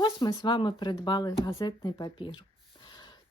Ось ми з вами придбали газетний папір.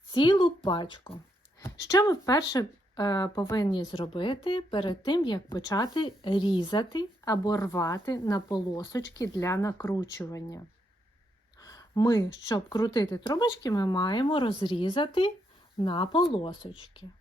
Цілу пачку. Що ми вперше е, повинні зробити перед тим, як почати різати або рвати на полосочки для накручування? Ми, щоб крутити трубочки, ми маємо розрізати на полосочки.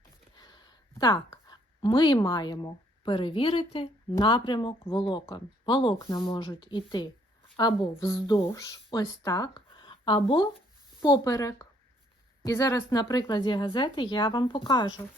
Так, ми маємо перевірити напрямок волокон. Волокна можуть йти або вздовж, ось так, або поперек. І зараз на прикладі газети я вам покажу,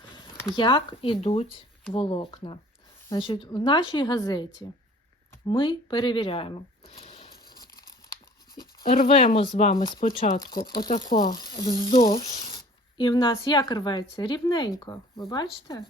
як ідуть волокна. Значить, в нашій газеті ми перевіряємо. Рвемо з вами спочатку отако вздовж. І в нас як рветься? Рівненько. Ви бачите?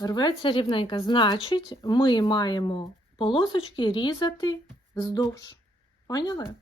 Рветься рівненько. Значить, ми маємо полосочки різати вздовж. Поняли?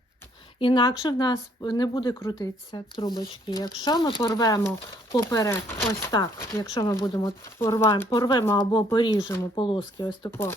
Інакше в нас не буде крутитися трубочки. Якщо ми порвемо поперек, ось так, якщо ми будемо порвемо, порвемо або поріжемо полоски, ось тако,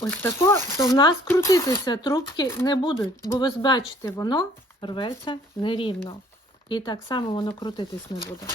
ось тако, то в нас крутитися трубки не будуть, бо ви бачите, воно рветься нерівно. І так само воно крутитись не буде.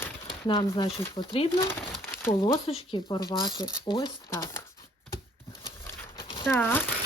Нам, значить, потрібно полосочки порвати ось так. Так.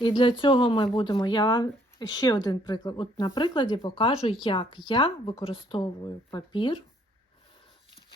І для цього ми будемо. Я вам ще один приклад. От на прикладі покажу, як я використовую папір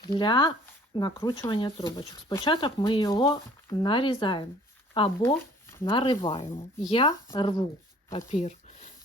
для накручування трубочок. Спочатку ми його нарізаємо або нариваємо. Я рву папір.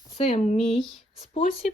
Це мій спосіб,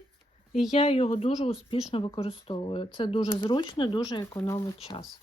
і я його дуже успішно використовую. Це дуже зручно, дуже економить час.